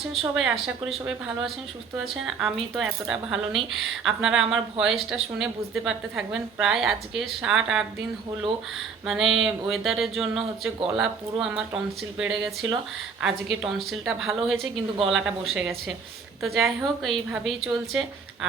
আছেন সবাই, আশা করি সবাই ভালো আছেন, সুস্থ আছেন। আমি তো এতটা ভালো নেই। আপনারা আমার ভয়েসটা শুনে বুঝতে পারতে থাকবেন। প্রায় আজকে ষাট আট দিন হলো মানে ওয়েদারের জন্য হচ্ছে গলা পুরো আমার টনসিল বেড়ে গেছিল। আজকে টনসিলটা ভালো হয়েছে, কিন্তু গলাটা বসে গেছে। তো যাই হোক, এইভাবেই চলছে।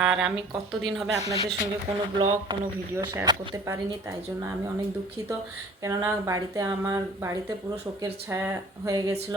আর আমি কতদিন হবে আপনাদের সঙ্গে কোনো ব্লগ কোনো ভিডিও শেয়ার করতে পারিনি, তাই জন্য আমি অনেক দুঃখিত। কেননা বাড়িতে আমার, বাড়িতে পুরো শোকের ছায়া হয়ে গেছিল,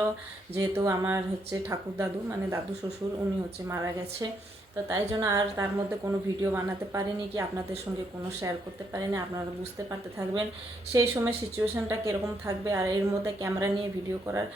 যেহেতু আমার হচ্ছে ঠাকুর দাদু মানে দাদু শ্বশুর, উনি হচ্ছে মারা গেছে। তো তাই জন্য আর তার মধ্যে কোনো ভিডিও বানাতে পারিনি কি, আপনাদের সঙ্গে কোনো শেয়ার করতে পারিনি, আপনারা বুঝতে পারতে থাকবেন। সেই সময় সিচুয়েশানটা কীরকম থাকবে আর এর মধ্যে ক্যামেরা নিয়ে ভিডিও করার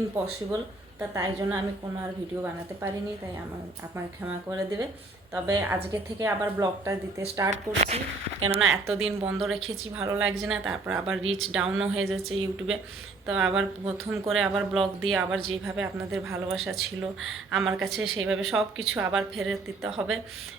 ইম্পসিবল তা তাই জন্য আমি কোনো আর ভিডিও বানাতে পারিনি, তাই আমার আপনাকে ক্ষমা করে দেবে। তবে আজকে থেকে আবার ব্লগটা দিতে স্টার্ট করছি, কেননা এতদিন বন্ধ রেখেছি, ভালো লাগছে না, তারপর আবার রিচ ডাউনও হয়ে যাচ্ছে ইউটিউবে তো আবার প্রথম করে আবার ব্লগ দিয়ে আবার যেভাবে আপনাদের ভালোবাসা ছিল, আমার কাছে সেইভাবে সব কিছু আবার ফেরত দিতে হবে।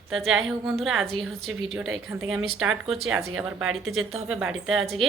তা যাই হোক বন্ধুরা, আজকে হচ্ছে ভিডিওটা এখান থেকে আমি স্টার্ট করছি। আজকে আবার বাড়িতে যেতে হবে। বাড়িতে আজকে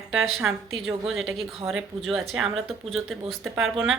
একটা শান্তি যোগ্য যেটা কি ঘরে পুজো আছে, আমরা তো পুজোতে বসতে পারব না।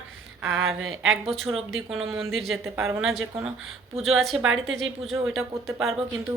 আর এক বছর অবধি কোনো মন্দির যেতে পারব না, যে কোনো পুজো আছে বাড়িতে যেই পুজো ওইটা করতে পারব, কিন্তু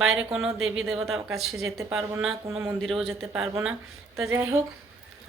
বাইরে কোনো দেবী দেবতার কাছে যেতে পারব না, কোনো মন্দিরেও যেতে পারব না। তা যাই হোক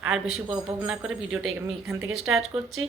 আর বেশি বকবক না করে ভিডিওটা আমি এখান থেকে স্টার্ট করছি।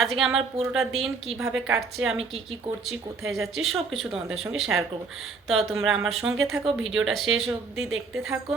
আজকে আমার পুরোটা দিন কীভাবে কাটছে আমি কি কি করছি কোথায় যাচ্ছি সব কিছু তোমাদের সঙ্গে শেয়ার করব। তো তোমরা আমার সঙ্গে থাকো ভিডিওটা শেষ অবধি দেখতে থাকো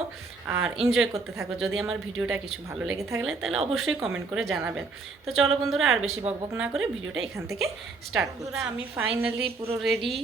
আর এনজয় করতে থাকো। যদি আমার ভিডিওটা কিছু ভালো লেগে থাকলে তাহলে অবশ্যই কমেন্ট করে জানাবেন। তো চলো বন্ধুরা আর বেশি বকবক না করে ভিডিওটা এখান থেকে স্টার্ট বন্ধুরা আমি ফাইনালি পুরো রেডি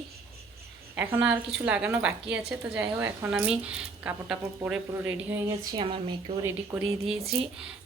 এখন আর কিছু লাগানো বাকি আছে, তো যাই হোক, এখন আমি কাপড় টাপড় পরে পুরো রেডি হয়ে গেছি, আমার মেয়েকেও রেডি করিয়ে দিয়েছি।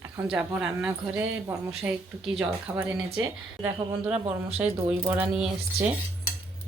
এখন যাব রান্নাঘরে, বর্মশাই একটু কি জল খাবার এনেছে। দেখো বন্ধুরা, বর্মশাই দই বড়া নিয়ে এসছে,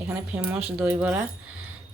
এখানে ফেমাস দই বড়া।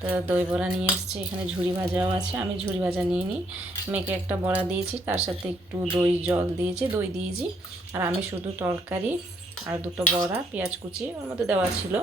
তো দই বড়া নিয়ে এসছে, এখানে ঝুড়ি ভাজাও আছে, আমি ঝুড়ি ভাজা নিয়ে নিই। মেয়েকে একটা বড়া দিয়েছি, তার সাথে একটু দই জল দিয়েছি, দই দিয়েছি। আর আমি শুধু তরকারি আর দুটো বড়া, পেঁয়াজ কুচি, ওর মধ্যে দেওয়া ছিল।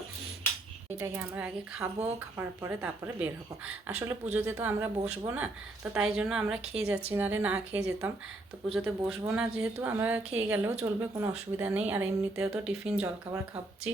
এটাকে আমরা আগে খাব, খাওয়ার পরে তারপরে বের হব। আসলে পুজোতে তো আমরা বসবো না, তো তাই জন্য আমরা খেয়ে যাচ্ছি, নাহলে না খেয়ে যেতাম। তো পুজোতে বসবো না যেহেতু আমরা খেয়ে গেলেও চলবে, কোনো অসুবিধা নেই। আর এমনিতেও তো টিফিন, জলখাবার খাচ্ছি,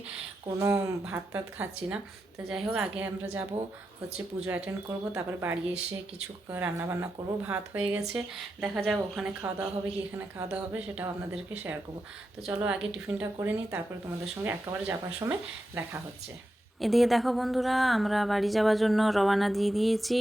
কোনো ভাত টাত খাচ্ছি না। তো যাই হোক, আগে আমরা যাব, হচ্ছে পুজো অ্যাটেন্ড করব, তারপর বাড়ি এসে কিছু রান্না বান্না করব। ভাত হয়ে গেছে, দেখা যাক ওখানে খাওয়া দাওয়া হবে কি এখানে খাওয়া দাওয়া হবে, সেটাও আপনাদেরকে শেয়ার করব। তো চলো আগে টিফিনটা করে নিই, তারপরে তোমাদের সঙ্গে একেবারে যাবার সময় দেখা হচ্ছে। এদিকে দেখো বন্ধুরা, আমরা বাড়ি যাওয়ার জন্য রওনা দিয়ে দিয়েছি।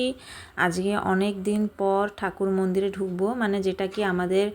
আজকে অনেক দিন পর ঠাকুর মন্দিরে ঢুকবো মানে যেটা কি আমাদের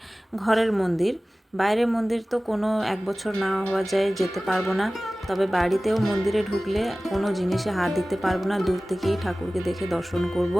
ঘরের মন্দির। বাইরের মন্দির তো কোনো এক বছর না হওয়া যায়, যেতে পারব না। তবে বাড়িতেও মন্দিরে ঢুকলে কোনো জিনিসে হাত দিতে পারব না, দূর থেকেই ঠাকুরকে দেখে দর্শন করব।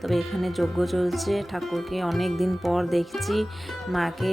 তবে এখানে যজ্ঞ চলছে, ঠাকুরকে অনেক দিন পর দেখছি, মাকে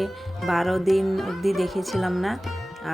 বারো দিন অবধি দেখেছিলাম না।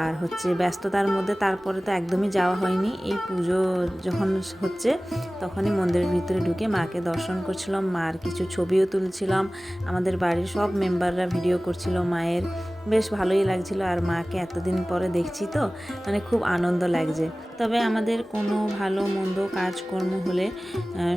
আর হচ্ছে ব্যস্ততার মধ্যে তারপরে তো একদমই যাওয়া হয়নি। এই পুজো যখন হচ্ছে তখনই মন্দিরের ভিতরে ঢুকে মাকে দর্শন করছিলাম, মার কিছু ছবিও তুলছিলাম। আমাদের বাড়ির সব মেম্বাররা ভিডিও করছিল মায়ের। বেশ ভালোই লাগছিল আর মাকে এতদিন পরে দেখছি তো মানে খুব আনন্দ লাগছে। তবে আমাদের কোনো ভালো মন্দ কাজকর্ম হলে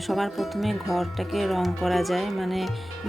সবার প্রথমে ঘরটাকে রং করা যায়। মানে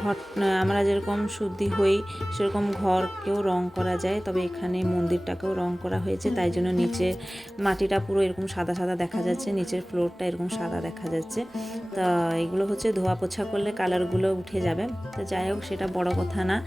ঘর আমরা যেরকম শুদ্ধি হই, সেরকম ঘরকেও রং করা যায়। তবে এখানে মন্দিরটাকেও রং করা হয়েছে, তাই জন্য নিচে মাটিটা পুরো এরকম সাদা সাদা দেখা যাচ্ছে, নিচের ফ্লোরটা এরকম সাদা দেখা যাচ্ছে। তা এগুলো হচ্ছে ধোয়া পোছা করলে কালারগুলো উঠে যাবে। তো যাই হোক, সেটা বড় কথা না।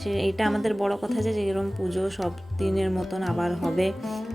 সে, এটা আমাদের বড় কথা যে এরকম পুজো সব দিনের মতন আবার হবে।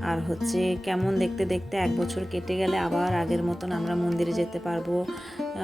আর হচ্ছে কেমন দেখতে দেখতে এক বছর কেটে গেলে আবার আগের মতন আমরা মন্দিরে যেতে পারব।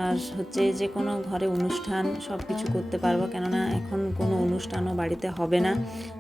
আর হচ্ছে যে কোনো ঘরে অনুষ্ঠান সব কিছু করতে পারব, কেননা এখন কোনো অনুষ্ঠানও বাড়িতে হবে না।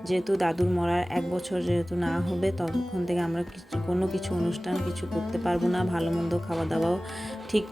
যেহেতু দাদুর মরার এক বছর যেহেতু না হবে, তখন থেকে আমরা কিছু, কোনো কিছু অনুষ্ঠান কিছু করতে পারব না। ভালো মন্দ খাওয়া দাওয়াও ঠিক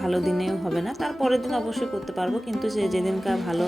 ভালো দিনেও হবে না। তারপরের দিন অবশ্যই করতে পারব, কিন্তু যে যেদিনকার ভালো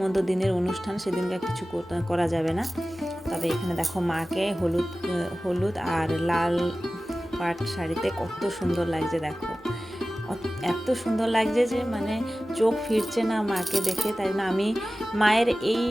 মন্দ দিনের অনুষ্ঠান সেদিনকার কিছু করা যাবে না। তবে এখানে দেখো মাকে হলুদ হলুদ আর লাল পাট শাড়িতে কত সুন্দর লাগছে দেখো। এত সুন্দর লাগছে যে মানে চোখ ফিরছে না মাকে দেখে। তাই না আমি মায়ের এই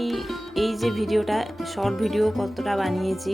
এই যে ভিডিওটা শর্ট ভিডিও কতটা বানিয়েছি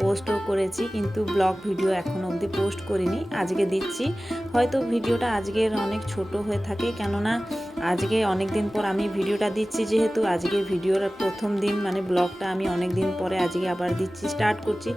পোস্টও করেছি, কিন্তু ব্লগ ভিডিও এখনও অবধি পোস্ট করিনি। আজকে দিচ্ছি। হয়তো ভিডিওটা আজকের অনেক ছোট হয়ে থাকে, কেননা আজকে অনেক দিন পর আমি ভিডিওটা দিচ্ছি যেহেতু আজকে ভিডিওর প্রথম দিন মানে ব্লগটা আমি অনেক দিন পরে আজকে আবার দিচ্ছি স্টার্ট করছি।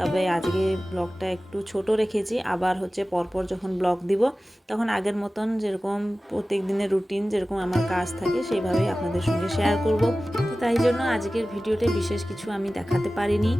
তবে আজকে ব্লগটা একটু ছোট রেখেছি, আবার হচ্ছে পরপর যখন ব্লগ দিব, তখন আগের মতন যেরকম প্রত্যেক দিনের রুটিন যেরকম আমার কাজ থাকে, সেইভাবেই আপনাদের সঙ্গে শেয়ার করব। তো তাই জন্য আজকের ভিডিওতে বিশেষ কিছু আমি দেখাতে পারিনি।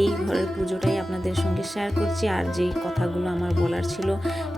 এই ঘরের পুজোটাই আপনাদের সঙ্গে শেয়ার করছি, আর যেই কথাগুলো আমার বলার ছিল,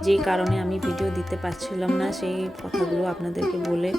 যেই কারণে আমি ভিডিও দিতে পারছিলাম না, সেই কথাগুলো আপনাদেরকে বলে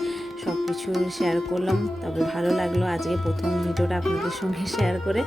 সব কিছু শেয়ার করলাম। তবে ভালো লাগল আজকে প্রথম ভিডিওটা আপনাদের সঙ্গে শেয়ার করে।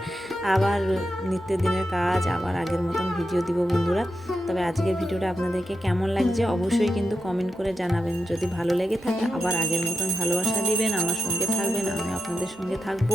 আবার নিত্যদিনের কাজ, আবার আগের মতন ভিডিও দিব বন্ধুরা। তবে আজকের ভিডিওটা আপনাদেরকে কেমন লাগছে অবশ্যই কিন্তু কমেন্ট করে জানাবেন। যদি ভালো লেগে থাকে, আবার আগের মতন ভালোবাসা দিবেন, আমার সঙ্গে থাকবেন আমি আপনাদের সঙ্গে থাকব।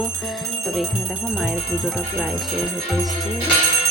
তবে এখানে দেখো মায়ের পুজোটা প্রায় শেষ হতে এসছে।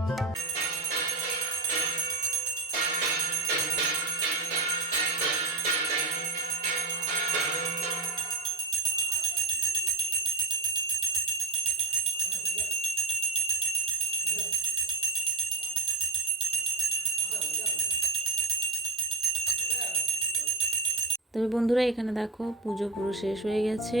তবে বন্ধুরা এখানে দেখো পুজো পুরো শেষ হয়ে গেছে।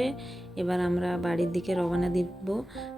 এবার আমরা বাড়ির দিকে রওনা দিব।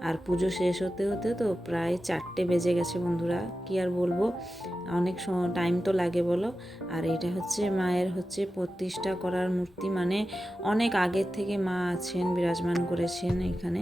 আর পুজো শেষ হতে হতে তো প্রায় চারটে বেজে গেছে বন্ধুরা, কি আর বলব? অনেক টাইম তো লাগে বলো। আর এটা হচ্ছে মায়ের হচ্ছে প্রতিষ্ঠা করার মূর্তি মানে অনেক আগের থেকে মা আছেন, বিরাজমান করেছেন এখানে।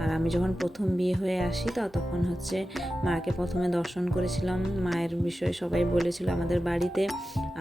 আর আমি যখন প্রথম বিয়ে হয়ে আসি তো তখন হচ্ছে মাকে প্রথমে দর্শন করেছিলাম। মায়ের বিষয়ে সবাই বলেছিল আমাদের বাড়িতে।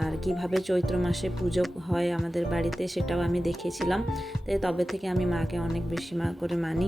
আর কীভাবে চৈত্র মাসে পুজো হয় আমাদের বাড়িতে সেটাও আমি দেখেছিলাম। তাই তবে থেকে আমি মাকে অনেক বেশি মা করে মানি।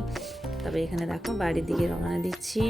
তবে এখানে দেখো বাড়ির দিকে রওনা দিচ্ছি।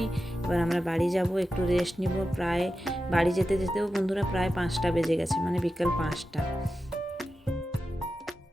এবার আমরা বাড়ি যাব, একটু রেস্ট নিব। প্রায় বাড়ি যেতে যেতেও বন্ধুরা প্রায় পাঁচটা বেজে গেছে মানে বিকাল পাঁচটা।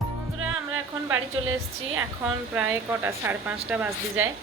বন্ধুরা, আমরা এখন বাড়ি চলে এসেছি। এখন প্রায় কটা, সাড়ে পাঁচটা বাজতে যায়।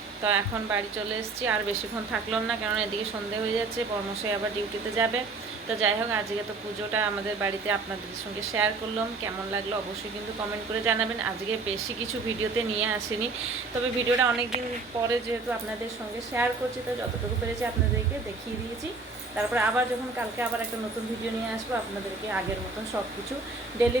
তো এখন বাড়ি চলে এসেছি। আর বেশিক্ষণ থাকলাম না কারণ এদিকে সন্ধে হয়ে যাচ্ছে। পরমশাই আবার ডিউটিতে যাবে। তো যাই হোক, আজকে তো পুজোটা আমাদের বাড়িতে আপনাদের সঙ্গে শেয়ার করলাম। কেমন লাগল অবশ্যই কিন্তু কমেন্ট করে জানাবেন। আজকে বেশি কিছু ভিডিওতে নিয়ে আসেনি। তবে ভিডিওটা অনেক দিন পরে যেহেতু আপনাদের সঙ্গে শেয়ার করছি, তো যতটুকু পেরেছি আপনাদেরকে দেখিয়ে দিয়েছি। তারপরে আবার যখন কালকে আবার একটা নতুন ভিডিও নিয়ে আসব, আপনাদেরকে আগের মতন সব কিছু ডেলি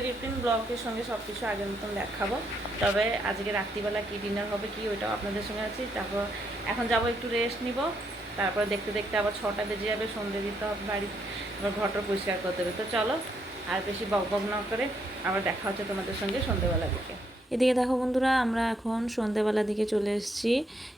রুটিন ব্লগের সঙ্গে সব কিছু আগের মতন দেখাবো। তবে আজকে রাত্রিবেলা কী ডিনার হবে কি ওইটাও আপনাদের সঙ্গে আছি। তারপর এখন যাব একটু রেস্ট নিব। তারপরে দেখতে দেখতে আবার ছটা বেজে যাবে, সন্ধে দিতে হবে বাড়ি, আবার ঘরটা পরিষ্কার করতে হবে। তো চলো, আর বেশি বক বক না করে আবার দেখা হচ্ছে তোমাদের সঙ্গে সন্ধ্যেবেলা দিকে। এদিকে দেখো বন্ধুরা, আমরা এখন সন্ধেবেলা দিকে চলে এসেছি।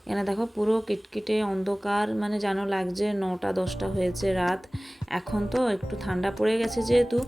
এখানে দেখো পুরো কিটকিটে অন্ধকার মানে যেন লাগছে নটা, দশটা হয়েছে রাত। এখন তো একটু ঠান্ডা পড়ে গেছে যেহেতু,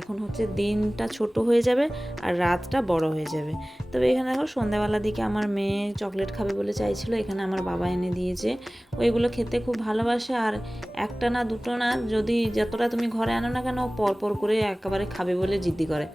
এখন হচ্ছে দিনটা ছোট হয়ে যাবে আর রাতটা বড় হয়ে যাবে। তবে এখানে দেখো সন্ধ্যাবেলার দিকে আমার মেয়ে চকলেট খাবে বলে চাইছিল, এখানে আমার বাবা এনে দিয়েছে। ওইগুলো খেতে খুব ভালোবাসে আর একটা না দুটো না যদি যতটা তুমি ঘরে আনো না কেন পরপর করে একেবারে খাবে বলে জিদ্দি করে।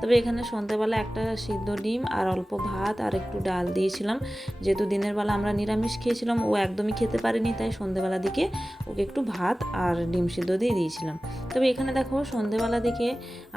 তবে এখানে সন্ধ্যাবেলা একটা সিদ্ধ ডিম আর অল্প ভাত আর একটু ডাল দিয়েছিলাম। যেহেতু দিনের বেলা আমরা নিরামিষ খেয়েছিলাম, ও একদমই খেতে পারেনি, তাই সন্ধ্যেবেলা দিকে ওকে একটু ভাত আর ডিম সিদ্ধ দিয়ে দিয়েছিলাম। তবে এখানে দেখো সন্ধ্যেবেলা দিকে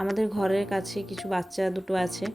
আমাদের ঘরের কাছে কিছু বাচ্চা দুটো আছে।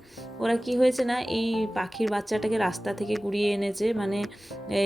ওরা কি হয়েছে না, এই পাখির বাচ্চাটাকে রাস্তা থেকে কুড়িয়ে এনেছে মানে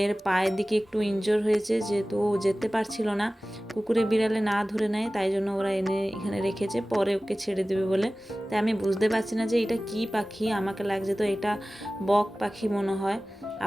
এর পায়ের দিকে একটু ইনজোর হয়েছে, যেহেতু ও যেতে পারছিল না। কুকুরে বিড়ালে না ধরে নেয়, তাই জন্য ওরা এনে এখানে রেখেছে, পরে ওকে ছেড়ে দেবে বলে। তাই আমি বুঝতে পারছি না যে এটা কি পাখি, আমাকে লাগছে তো এটা বক পাখি মনে হয়।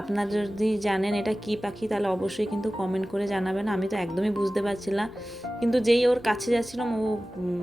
আপনার যদি জানেন এটা কি পাখি, তাহলে অবশ্যই কিন্তু কমেন্ট করে জানাবেন। আমি তো একদমই বুঝতে পারছিলাম কিন্তু যেই ওর কাছে যাচ্ছিলাম, ও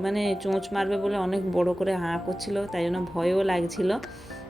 মানে চোঁচ মারবে বলে অনেক বড় করে হাঁ করছিল, তাই জন্য ভয়ও লাগছিল।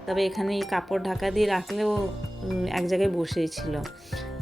তবে এখানে এই কাপড় ঢাকা দিয়ে রাখলেও এক জায়গায় বসেই ছিল।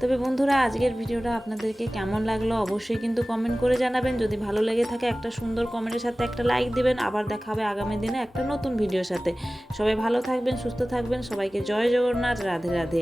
তবে বন্ধুরা, আজকের ভিডিওটা আপনাদেরকে কেমন লাগল অবশ্যই কিন্তু কমেন্ট করে জানাবেন। যদি ভালো লেগে থাকে একটা সুন্দর কমেন্টের সাথে একটা লাইক দিবেন। আবার দেখা হবে আগামী দিনে একটা নতুন ভিডিওর সাথে। সবাই ভালো থাকবেন, সুস্থ থাকবেন। সবাইকে জয় জগন্নাথ। রাধে রাধে।